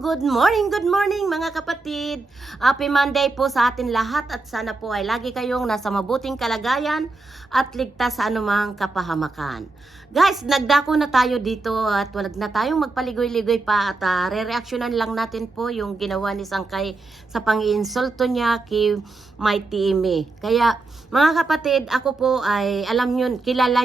good morning, good morning mga kapatid. Happy Monday po sa atin lahat at sana po ay lagi kayong nasa mabuting kalagayan at ligtas sa anumang kapahamakan. Guys, nagdako na tayo dito at wag na tayong magpaligoy-ligoy pa at uh, re-reactionan lang natin po yung ginawa ni Sangkay sa pang-insulto niya kay Mighty Amy. Kaya mga kapatid, ako po ay alam nyo, kilala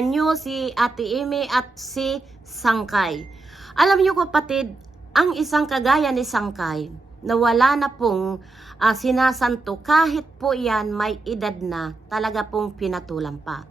nyo si Ate Amy at si Sangkay. Alam nyo kapatid, ang isang kagaya ni Sangkay na wala na pong ah, sinasanto kahit po yan may edad na talaga pong pinatulan pa.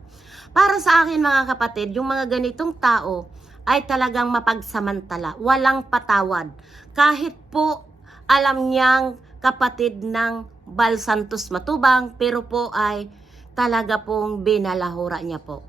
Para sa akin mga kapatid, yung mga ganitong tao ay talagang mapagsamantala, walang patawad. Kahit po alam niyang kapatid ng Bal Santos Matubang pero po ay talaga pong binalahura niya po.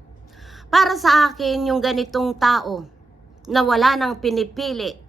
Para sa akin, yung ganitong tao na wala nang pinipili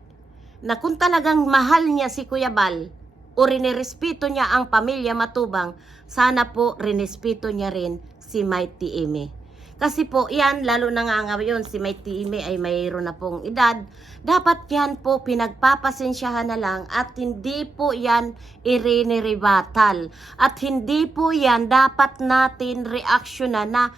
na kung talagang mahal niya si Kuya Bal o rinirespeto niya ang pamilya Matubang, sana po rinespeto niya rin si Mighty Amy. Kasi po yan, lalo na nga ngayon, si Mighty Amy ay mayroon na pong edad. Dapat yan po pinagpapasensyahan na lang at hindi po yan iriniribatal. At hindi po yan dapat natin reaksyonan na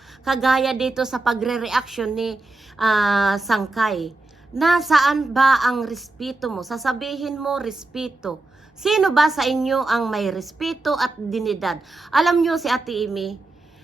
kagaya dito sa pagre-reaction ni ah, Sangkay. Nasaan ba ang respeto mo? Sasabihin mo respeto. Sino ba sa inyo ang may respeto at dinidad? Alam nyo si Ate Amy,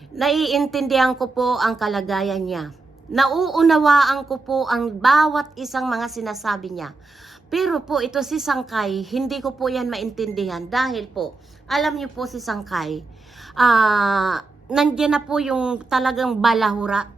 naiintindihan ko po ang kalagayan niya. Nauunawaan ko po ang bawat isang mga sinasabi niya. Pero po ito si Sangkay, hindi ko po yan maintindihan dahil po, alam niyo po si Sangkay, ah, nandiyan na po yung talagang balahura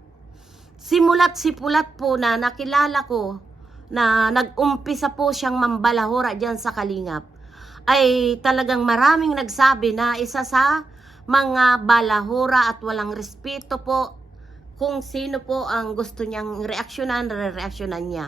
simulat sipulat po na nakilala ko na nag-umpisa po siyang mambalahura diyan sa Kalingap ay talagang maraming nagsabi na isa sa mga balahura at walang respeto po kung sino po ang gusto niyang reaksyonan, re-reaksyonan niya.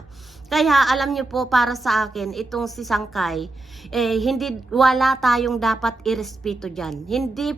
Kaya alam niyo po para sa akin itong si Sangkay eh hindi wala tayong dapat irespeto diyan. Hindi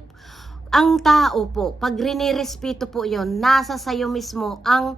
ang tao po, pag rinirespeto po yon nasa sayo mismo ang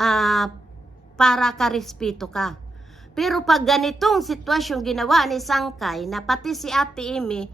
ah, para ka-respeto ka. Pero pag ganitong sitwasyon ginawa ni Sangkay na pati si Ate Amy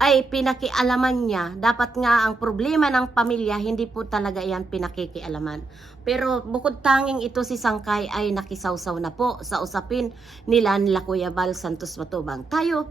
ay pinakialaman niya, dapat nga ang problema ng pamilya, hindi po talaga yan pinakikialaman. Pero bukod tanging ito si Sangkay ay nakisawsaw na po sa usapin nila nila Kuya Bal Santos Matubang. Tayo,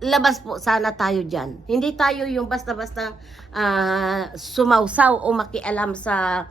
labas po sana tayo dyan. Hindi tayo yung basta-basta ah, sumausaw o makialam sa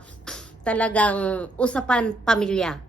talagang usapan pamilya.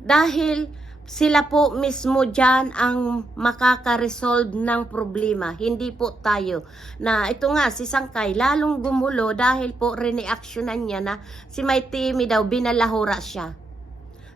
Dahil sila po mismo dyan ang makaka-resolve ng problema. Hindi po tayo. Na ito nga, si Sangkay, lalong gumulo dahil po reneaksyonan niya na si Amy daw binalahura siya.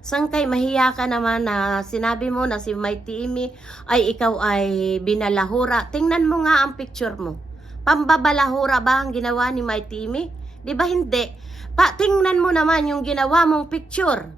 Sangkay, mahiya ka naman na sinabi mo na si Mighty Amy ay ikaw ay binalahura. Tingnan mo nga ang picture mo. Pambabalahura ba ang ginawa ni Mighty Amy? Di ba hindi? Pa, tingnan mo naman yung ginawa mong picture.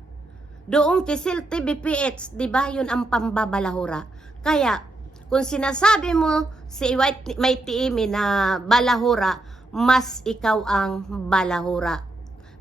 Doong Kisil TVPH, di ba yun ang pambabalahura? Kaya, kung sinasabi mo si Mighty Amy na balahura, mas ikaw ang balahura.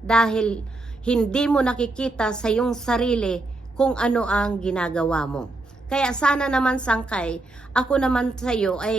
Dahil hindi mo nakikita sa iyong sarili kung ano ang ginagawa mo. Kaya sana naman sangkay, ako naman sa iyo ay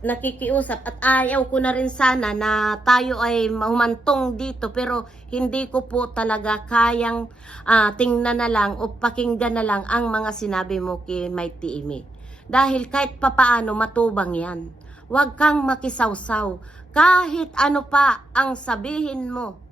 nakikiusap at ayaw ko na rin sana na tayo ay humantong dito pero hindi ko po talaga kayang ah, tingnan na lang o pakinggan na lang ang mga sinabi mo kay Mighty Amy. Dahil kahit papaano matubang yan. Huwag kang makisawsaw. Kahit ano pa ang sabihin mo,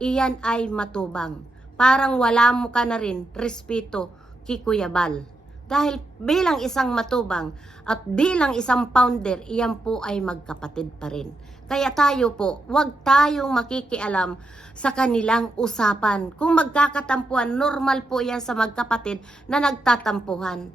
iyan ay matubang. Parang wala mo ka na rin respeto kay Kuya Bal. Dahil bilang isang matubang at bilang isang founder, iyan po ay magkapatid pa rin. Kaya tayo po, huwag tayong makikialam sa kanilang usapan. Kung magkakatampuhan, normal po yan sa magkapatid na nagtatampuhan.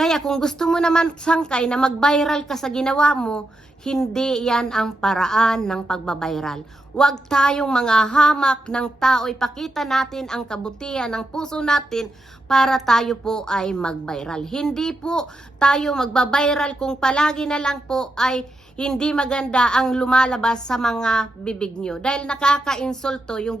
Kaya kung gusto mo naman sangkay na mag-viral ka sa ginawa mo, hindi yan ang paraan ng pagbabiral. Huwag tayong mga hamak ng tao, ipakita natin ang kabutihan ng puso natin para tayo po ay mag-viral. Hindi po tayo magbabiral kung palagi na lang po ay hindi maganda ang lumalabas sa mga bibig nyo. Dahil nakaka-insulto yung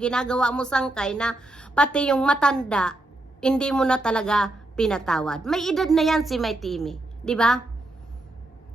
ginagawa mo sangkay na pati yung matanda, hindi mo na talaga pinatawad. May edad na yan si May Timi. Di ba?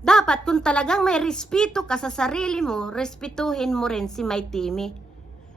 Dapat kung talagang may respeto ka sa sarili mo, respetuhin mo rin si May Timi.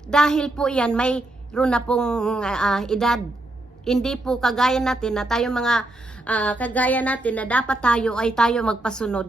Dahil po yan, may na pong ah, ah, edad. Hindi po kagaya natin na tayo mga ah, kagaya natin na dapat tayo ay tayo magpasunod.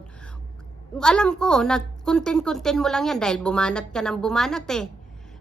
Alam ko, nag-content-content mo lang yan dahil bumanat ka ng bumanat eh.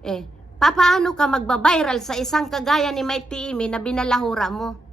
Eh, papaano ka magbabiral sa isang kagaya ni May Timi na binalahura mo?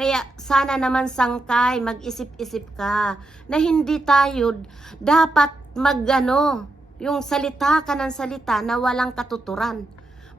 Kaya sana naman sangkay, mag-isip-isip ka na hindi tayo dapat magano, yung salita ka ng salita na walang katuturan.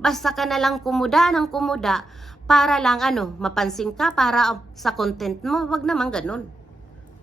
Basta ka na lang kumuda ng kumuda para lang ano, mapansin ka para sa content mo. Wag naman ganun.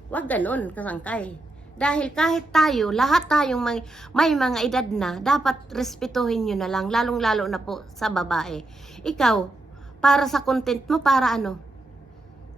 Wag ganun, kasangkay. Dahil kahit tayo, lahat tayong may, may mga edad na, dapat respetuhin nyo na lang, lalong-lalo na po sa babae. Ikaw, para sa content mo, para ano?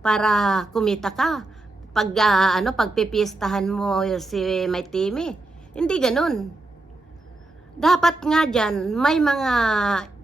Para kumita ka. Pag, ah, ano, pagpipiestahan mo si May Timi. Hindi ganun. Dapat nga dyan, may mga,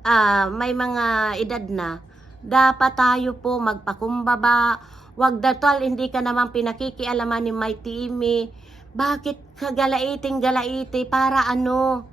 ah, may mga edad na, dapat tayo po magpakumbaba, wag datal, hindi ka naman pinakikialaman ni May Timi, bakit kagalaiting galaiti para ano?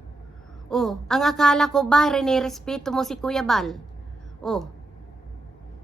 Oh, ang akala ko ba respeto mo si Kuya Bal? Oh,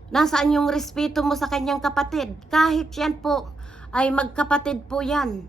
nasaan yung respeto mo sa kanyang kapatid? Kahit yan po ay magkapatid po yan.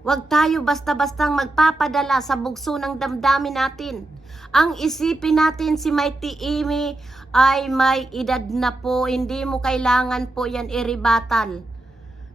Huwag tayo basta-bastang magpapadala sa bugso ng damdamin natin. Ang isipin natin si Mighty Amy ay may edad na po. Hindi mo kailangan po yan iribatal.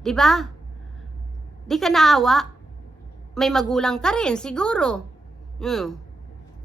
Di ba? Di ka naawa? May magulang ka rin, siguro. Hmm.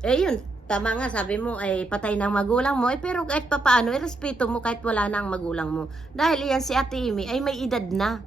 Eh yun, tama nga, sabi mo ay patay ng magulang mo. Eh, pero kahit papaano, eh, respeto mo kahit wala na ang magulang mo. Dahil yan si Ate Amy ay may edad na.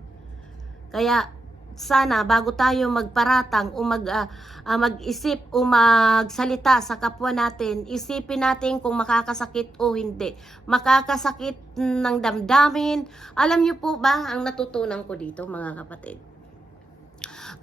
Kaya sana bago tayo magparatang o mag, ah, ah, mag-isip o magsalita sa kapwa natin, isipin natin kung makakasakit o hindi. Makakasakit ng damdamin. Alam niyo po ba ang natutunan ko dito mga kapatid?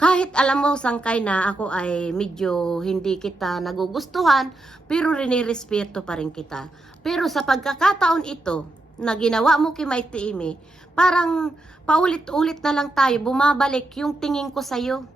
Kahit alam mo sangkay na ako ay medyo hindi kita nagugustuhan, pero rinirespeto pa rin kita. Pero sa pagkakataon ito, na ginawa mo kay Mighty Amy, parang paulit-ulit na lang tayo, bumabalik yung tingin ko sa'yo.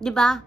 'Di ba?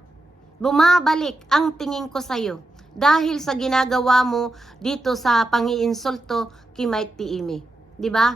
Bumabalik ang tingin ko sa'yo. Dahil sa ginagawa mo dito sa pangiinsulto kay Mighty Amy. 'Di ba?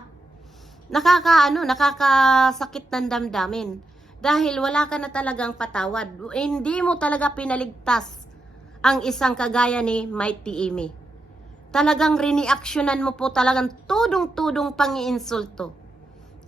Nakaka ano, nakakasakit ng damdamin. Dahil wala ka na talagang patawad. Hindi mo talaga pinaligtas ang isang kagaya ni Mighty Amy. Talagang riniaksyonan mo po talagang tudong-tudong pangiinsulto.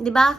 'Di ba?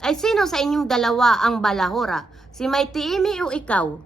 Ay sino sa inyong dalawa ang balahora? Si Mighty Amy o ikaw?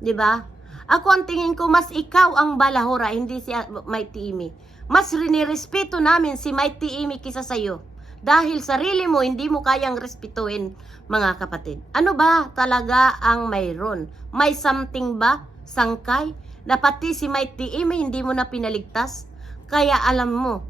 'Di ba? Ako ang tingin ko mas ikaw ang balahora, hindi si Mighty Amy. Mas rinirespeto namin si Mighty Amy kisa sa'yo. Dahil sarili mo, hindi mo kayang respetuhin, mga kapatid. Ano ba talaga ang mayroon? May something ba, sangkay, na pati si Mighty Amy hindi mo na pinaligtas? Kaya alam mo,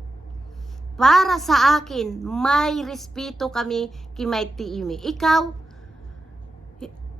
para sa akin, may respeto kami kay Mighty Amy. Ikaw,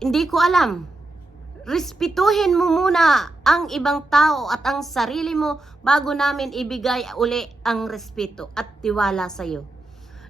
hindi ko alam. Respetuhin mo muna ang ibang tao at ang sarili mo bago namin ibigay uli ang respeto at tiwala sa iyo.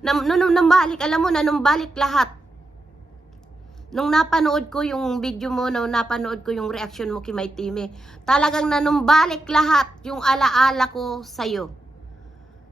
Nung, nung, nung balik, alam mo na, nung balik lahat, nung napanood ko yung video mo, nung napanood ko yung reaction mo kay Mighty Amy, talagang nanumbalik lahat yung alaala ko sa'yo.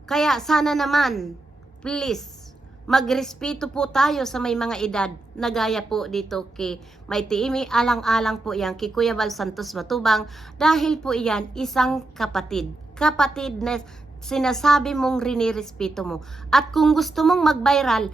Kaya sana naman, please, magrespeto po tayo sa may mga edad na gaya po dito kay Amy, alang-alang po yan kay Kuya Val Santos Matubang dahil po iyan isang kapatid. Kapatid na sinasabi mong rinirespeto mo. At kung gusto mong mag-viral,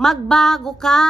magbago ka.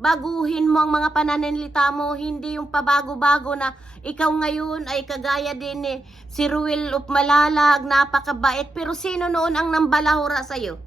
Baguhin mo ang mga pananalita mo, hindi yung pabago-bago na ikaw ngayon ay kagaya din ni si Ruel of Malalag, napakabait. Pero sino noon ang nambalahura sa'yo?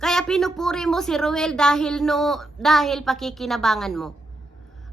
Kaya pinupuri mo si Ruel dahil no dahil pakikinabangan mo.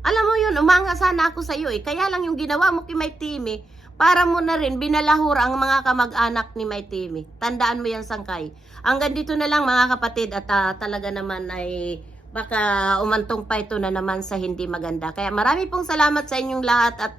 Alam mo yun, umanga sana ako sa iyo eh. Kaya lang yung ginawa mo kay May Timi, para mo na rin binalahura ang mga kamag-anak ni May Timi. Tandaan mo yan, Sangkay. Hanggang dito na lang mga kapatid at ah, talaga naman ay baka umantong pa ito na naman sa hindi maganda. Kaya marami pong salamat sa inyong lahat at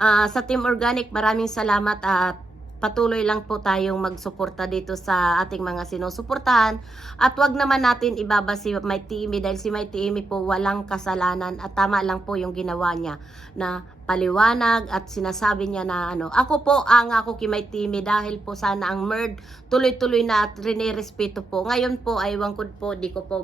ah, sa Team Organic maraming salamat at patuloy lang po tayong magsuporta dito sa ating mga sinusuportahan at wag naman natin ibaba si Mighty Amy dahil si Mighty Amy po walang kasalanan at tama lang po yung ginawa niya na paliwanag at sinasabi niya na ano ako po ang ako Mighty Amy dahil po sana ang merd tuloy-tuloy na at rinirespeto po ngayon po ay ko po di ko po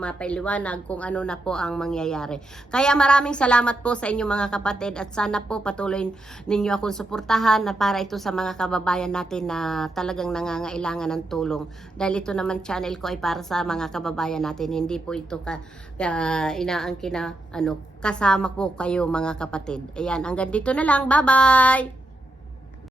mapaliwanag kung ano na po ang mangyayari kaya maraming salamat po sa inyong mga kapatid at sana po patuloy ninyo akong suportahan na para ito sa mga kababayan natin na talagang nangangailangan ng tulong. Dahil ito naman channel ko ay para sa mga kababayan natin. Hindi po ito ka, ka inaangkin na ano, kasama po kayo mga kapatid. Ayan, hanggang dito na lang. Bye-bye!